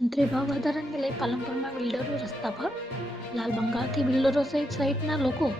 સંતરી વધારાને લઈ પાલનપુરમાં બિલ્ડરો, રસ્તા પર. લાલ બંગાળથી બિલ્ડરો સહિત સહિતના લોકો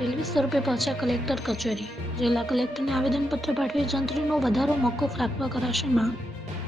રેલવે સ્વરૂપે પહોંચ્યા કલેક્ટર કચેરી, જિલ્લા કલેક્ટરને આવેદનપત્ર પાઠવી જંત્રીનો વધારો મોકૂફ રાખવા કરાશે માંગ.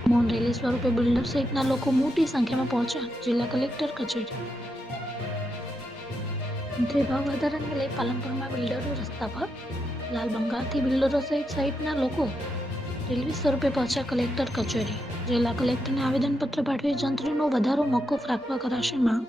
મૌન રેલી સ્વરૂપે બિલ્ડર સહિતના લોકો મોટી સંખ્યામાં પહોંચ્યા, જિલ્લા કલેક્ટર કચેરી. સંતરી ભાવ વધારાને લઈ પાલનપુરમાં બિલ્ડરો, રસ્તા પર. લાલ બંગાળથી બિલ્ડરો સહિત સહિતના લોકો રેલવે સ્વરૂપે પહોંચ્યા કલેક્ટર કચેરી. જિલ્લા કલેક્ટરને આવેદનપત્ર પાઠવી જંત્રીનો વધારો મોકૂફ રાખવા કરાશે માંગ.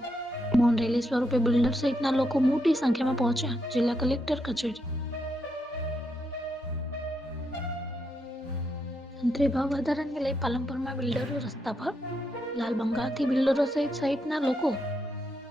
મૌન રેલી સ્વરૂપે બિલ્ડર સહિતના લોકો મોટી સંખ્યામાં પહોંચ્યા, જિલ્લા કલેક્ટર કચેરી. સંતરી ભાવ વધારાને લઈ પાલનપુરમાં બિલ્ડરો રસ્તા પર લાલ બંગાળથી બિલ્ડરો સહિત સહિતના લોકો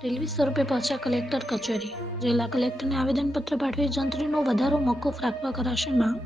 રેલવે સ્વરૂપે પહોંચ્યા કલેક્ટર કચેરી. જિલ્લા કલેક્ટરને આવેદનપત્ર પાઠવી જંત્રીનો વધારો મોકૂફ રાખવા કરાશે માંગ.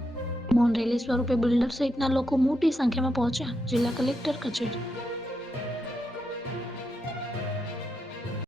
મૌન રેલી સ્વરૂપે બિલ્ડર સહિતના લોકો મોટી સંખ્યામાં પહોંચ્યા. જિલ્લા કલેક્ટર કચેરી.